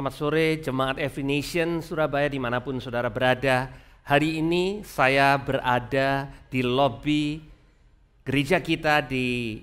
Selamat sore Jemaat Every Nation Surabaya di mana pun saudara berada. Hari ini saya berada di lobi gereja kita di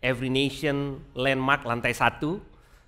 Every Nation Landmark lantai satu.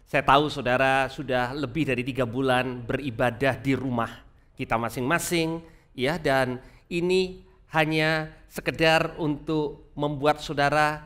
Saya tahu saudara sudah lebih dari tiga bulan beribadah di rumah kita masing-masing ya dan ini hanya sekedar untuk membuat saudara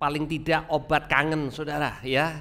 paling tidak obat kangen saudara ya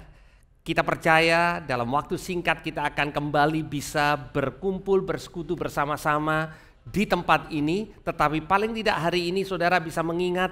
kita percaya dalam waktu singkat kita akan kembali bisa berkumpul, bersekutu bersama-sama di tempat ini. Tetapi paling tidak hari ini saudara bisa mengingat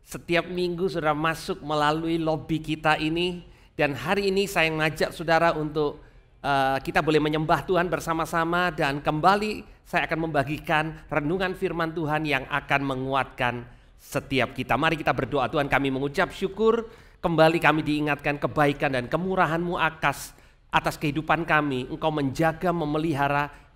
setiap minggu saudara masuk melalui lobby kita ini. Dan hari ini saya ngajak saudara untuk uh, kita boleh menyembah Tuhan bersama-sama. Dan kembali saya akan membagikan renungan firman Tuhan yang akan menguatkan setiap kita. Mari kita berdoa Tuhan kami mengucap syukur Kembali kami diingatkan kebaikan dan kemurahan-Mu atas atas kehidupan kami. Engkau menjaga, memelihara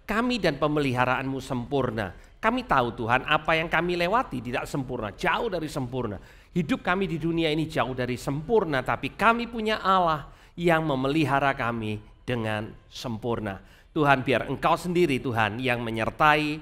kami dan pemeliharaanmu sempurna. Kami tahu Tuhan apa yang kami lewati tidak sempurna, jauh dari sempurna. Hidup kami di dunia ini jauh dari sempurna, tapi kami punya Allah yang memelihara kami dengan sempurna. Tuhan biar engkau sendiri Tuhan yang menyertai,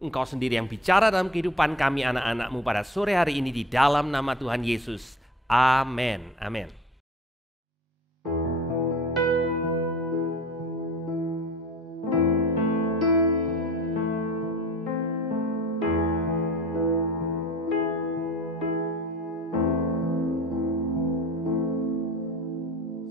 engkau sendiri yang bicara dalam kehidupan kami anak-anakmu pada sore hari ini di dalam nama Tuhan Yesus. Amin. Amin.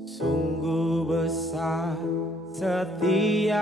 Sungguh besar setiamu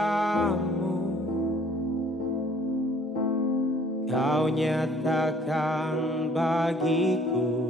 Kau nyatakan bagiku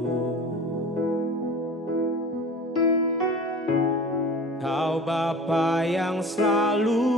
Bapa yang selalu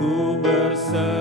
ku berserah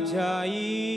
ajaib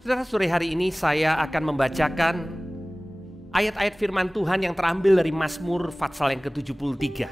Saudara, sore hari ini saya akan membacakan ayat-ayat firman Tuhan yang terambil dari Mazmur Fatsal yang ke-73.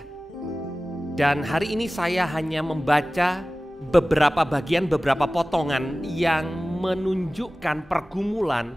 Dan hari ini saya hanya membaca beberapa bagian, beberapa potongan yang menunjukkan pergumulan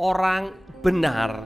orang benar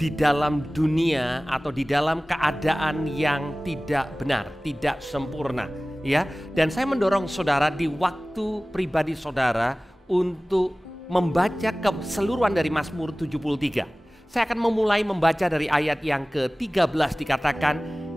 di dalam dunia atau di dalam keadaan yang tidak benar, tidak sempurna, ya. Dan saya mendorong saudara di waktu pribadi saudara untuk membaca keseluruhan dari Mazmur 73. Saya akan memulai membaca dari ayat yang ke-13 dikatakan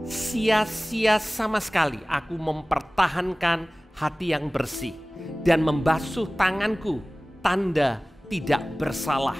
sia-sia sama sekali aku mempertahankan hati yang bersih dan membasuh tanganku tanda tidak bersalah.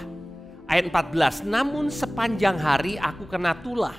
Ayat 14, namun sepanjang hari aku kena tulah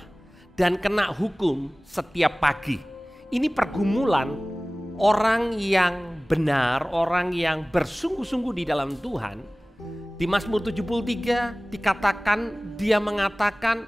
dan kena hukum setiap pagi. Ini pergumulan orang yang benar, orang yang bersungguh-sungguh di dalam Tuhan. Di Mazmur 73 dikatakan dia mengatakan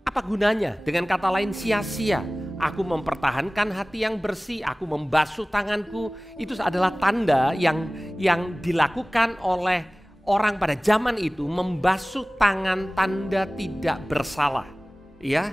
apa gunanya? Dengan kata lain sia-sia. Aku mempertahankan hati yang bersih, aku membasuh tanganku. Itu adalah tanda yang yang dilakukan oleh orang pada zaman itu membasuh tangan tanda tidak bersalah. Ya.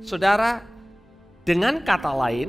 Saudara, dengan kata lain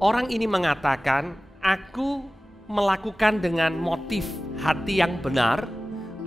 orang ini mengatakan aku melakukan dengan motif hati yang benar,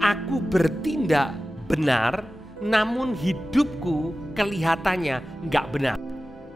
aku bertindak benar, namun hidupku kelihatannya nggak benar.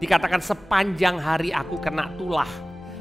Dikatakan sepanjang hari aku kena tulah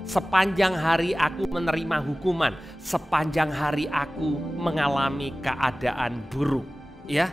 sepanjang hari aku menerima hukuman, sepanjang hari aku mengalami keadaan buruk. Ya,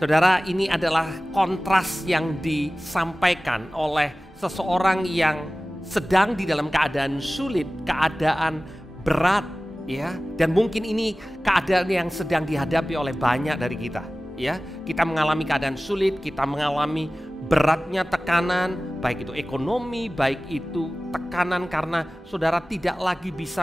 saudara, ini adalah kontras yang disampaikan oleh seseorang yang sedang di dalam keadaan sulit, keadaan berat, ya, dan mungkin ini keadaan yang sedang dihadapi oleh banyak dari kita. Ya, kita mengalami keadaan sulit, kita mengalami beratnya tekanan, baik itu ekonomi, baik itu tekanan karena saudara tidak lagi bisa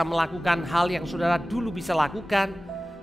melakukan hal yang saudara dulu bisa lakukan,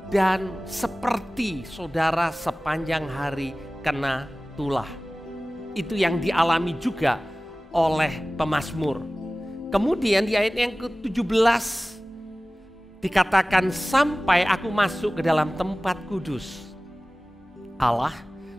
dan seperti saudara sepanjang hari kena tulah. Itu yang dialami juga oleh pemazmur. Kemudian di ayat yang ke-17 dikatakan sampai aku masuk ke dalam tempat kudus Allah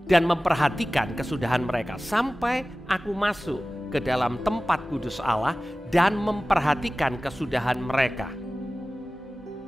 dan memperhatikan kesudahan mereka sampai aku masuk ke dalam tempat kudus Allah dan memperhatikan kesudahan mereka.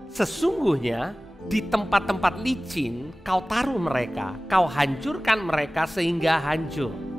Sesungguhnya di tempat-tempat licin kau taruh mereka, kau hancurkan mereka sehingga hancur.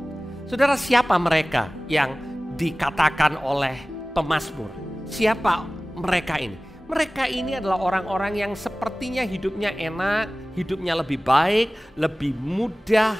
Saudara siapa mereka yang dikatakan oleh pemazmur? Siapa mereka ini? Mereka ini adalah orang-orang yang sepertinya hidupnya enak, hidupnya lebih baik, lebih mudah,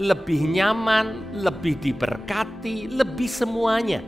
lebih nyaman, lebih diberkati, lebih semuanya.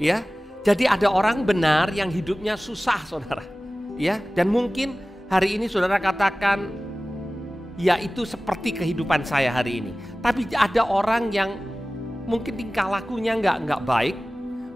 Ya. Jadi ada orang benar yang hidupnya susah, Saudara. Ya, dan mungkin hari ini Saudara katakan ya itu seperti kehidupan saya hari ini. Tapi ada orang yang mungkin tingkah lakunya nggak nggak baik,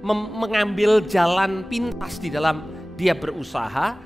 mengambil jalan pintas di dalam dia berusaha,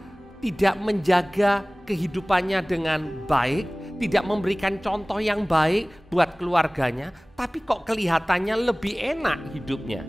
tidak menjaga kehidupannya dengan baik, tidak memberikan contoh yang baik buat keluarganya, tapi kok kelihatannya lebih enak hidupnya.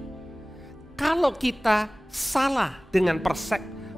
Kalau kita salah dengan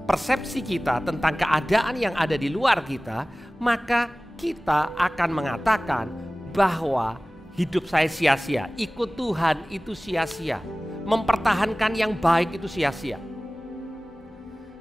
persepsi kita tentang keadaan yang ada di luar kita, maka kita akan mengatakan bahwa hidup saya sia-sia, ikut Tuhan itu sia-sia, mempertahankan yang baik itu sia-sia.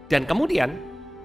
Dan kemudian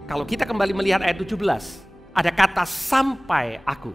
kalau kita kembali melihat ayat 17, ada kata sampai aku.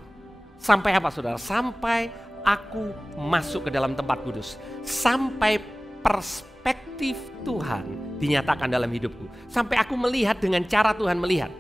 Sampai apa saudara? Sampai aku masuk ke dalam tempat kudus. Sampai perspektif Tuhan dinyatakan dalam hidupku. Sampai aku melihat dengan cara Tuhan melihat.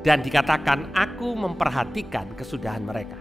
Dan dikatakan aku memperhatikan kesudahan mereka.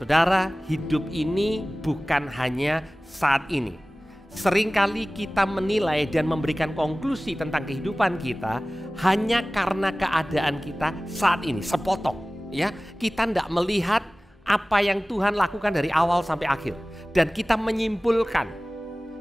Saudara, hidup ini bukan hanya saat ini Seringkali kita menilai dan memberikan konklusi tentang kehidupan kita hanya karena keadaan kita saat ini, sepotong. Ya, kita tidak melihat apa yang Tuhan lakukan dari awal sampai akhir, dan kita menyimpulkan,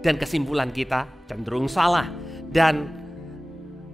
dan kesimpulan kita cenderung salah. Dan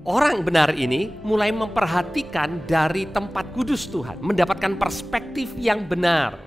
orang benar ini mulai memperhatikan dari tempat kudus Tuhan, mendapatkan perspektif yang benar,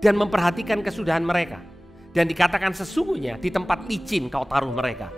dan memperhatikan kesudahan mereka dan dikatakan sesungguhnya di tempat licin kau taruh mereka.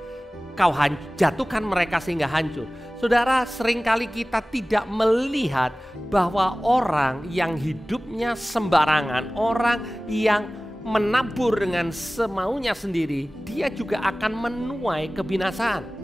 Kau jatuhkan mereka sehingga hancur. Saudara, sering kali kita tidak melihat bahwa orang yang hidupnya sembarangan, orang yang menabur dengan semaunya sendiri, dia juga akan menuai kebinasaan.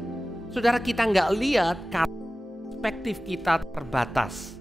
Saudara, kita nggak lihat karena perspektif kita terbatas.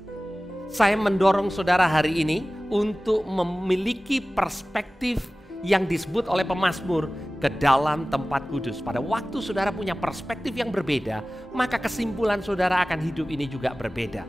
Saya mendorong saudara hari ini untuk memiliki perspektif yang disebut oleh pemazmur ke dalam tempat kudus. Pada waktu saudara punya perspektif yang berbeda, maka kesimpulan saudara akan hidup ini juga berbeda.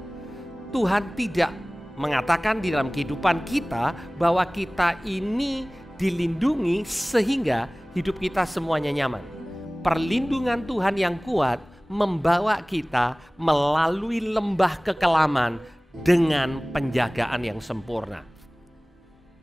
Tuhan tidak mengatakan di dalam kehidupan kita bahwa kita ini dilindungi sehingga hidup kita semuanya nyaman. Perlindungan Tuhan yang kuat membawa kita melalui lembah kekelaman dengan penjagaan yang sempurna.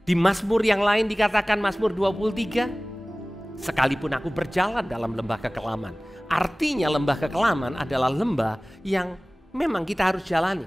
Di Mazmur yang lain dikatakan Mazmur 23, sekalipun aku berjalan dalam lembah kekelaman. Artinya lembah kekelaman adalah lembah yang memang kita harus jalani.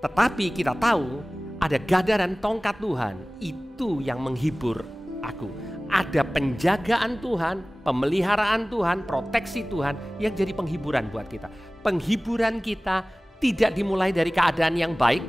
Tetapi kita tahu ada gada dan tongkat Tuhan, itu yang menghibur aku. Ada penjagaan Tuhan, pemeliharaan Tuhan, proteksi Tuhan yang jadi penghiburan buat kita. Penghiburan kita tidak dimulai dari keadaan yang baik,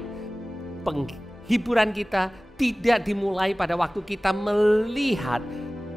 penghiburan kita tidak dimulai pada waktu kita melihat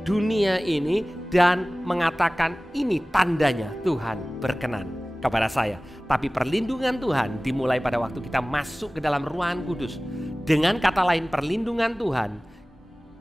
dunia ini dan mengatakan ini tandanya Tuhan berkenan kepada saya. Tapi perlindungan Tuhan dimulai pada waktu kita masuk ke dalam ruangan kudus. Dengan kata lain perlindungan Tuhan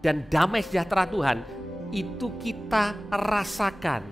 dan damai sejahtera Tuhan itu kita rasakan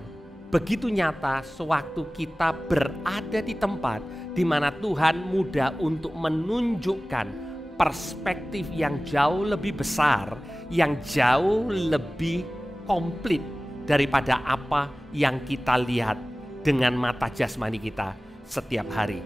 begitu nyata sewaktu kita berada di tempat di mana Tuhan mudah untuk menunjukkan perspektif yang jauh lebih besar, yang jauh lebih komplit daripada apa yang kita lihat dengan mata jasmani kita setiap hari.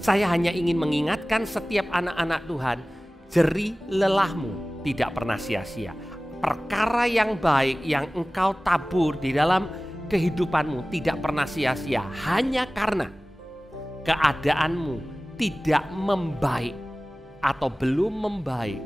Saya hanya ingin mengingatkan setiap anak-anak Tuhan, jeri lelahmu tidak pernah sia-sia. Perkara yang baik yang engkau tabur di dalam kehidupanmu tidak pernah sia-sia hanya karena keadaanmu tidak membaik atau belum membaik.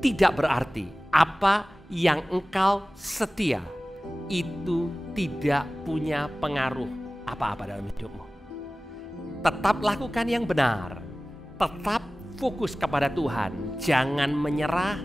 Tidak berarti apa yang engkau setia itu tidak punya pengaruh apa-apa dalam hidupmu. Tetap lakukan yang benar. Tetap fokus kepada Tuhan. Jangan menyerah,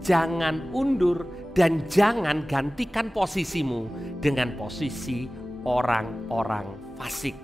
jangan undur, dan jangan gantikan posisimu dengan posisi orang-orang fasik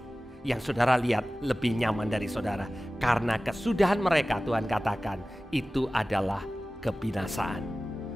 yang saudara lihat lebih nyaman dari saudara. Karena kesudahan mereka Tuhan katakan itu adalah kebinasaan.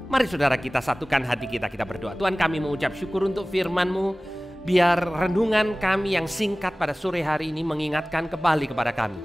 Mari saudara kita satukan hati kita, kita berdoa. Tuhan kami mengucap syukur untuk firman-Mu. Biar renungan kami yang singkat pada sore hari ini mengingatkan kembali kepada kami.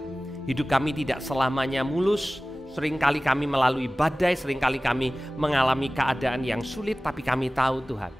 Hidup kami tidak selamanya mulus, Seringkali kami melalui badai, sering kali kami mengalami keadaan yang sulit, tapi kami tahu Tuhan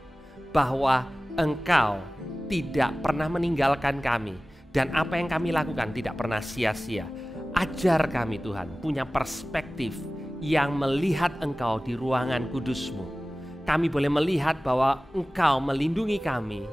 bahwa Engkau tidak pernah meninggalkan kami dan apa yang kami lakukan tidak pernah sia-sia. Ajar kami Tuhan punya perspektif yang melihat Engkau di ruangan kudusmu. Kami boleh melihat bahwa Engkau melindungi kami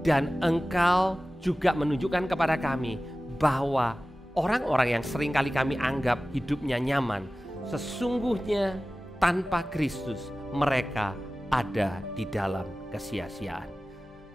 dan Engkau juga menunjukkan kepada kami bahwa orang-orang yang sering kali kami anggap hidupnya nyaman, sesungguhnya tanpa Kristus mereka ada di dalam kesia-siaan.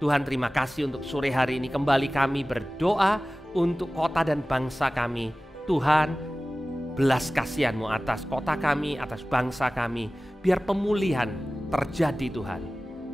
Tuhan terima kasih untuk sore hari ini kembali kami berdoa untuk kota dan bangsa kami. Tuhan belas kasihanmu atas kota kami, atas bangsa kami. Biar pemulihan terjadi Tuhan.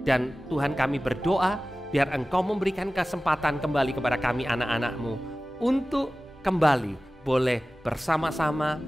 Dan Tuhan kami berdoa biar engkau memberikan kesempatan kembali kepada kami anak-anakmu untuk kembali boleh bersama-sama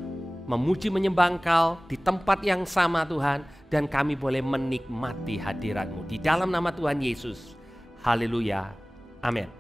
memuji menyembah Engkau di tempat yang sama Tuhan dan kami boleh menikmati hadiratmu di dalam nama Tuhan Yesus. Haleluya. Amin.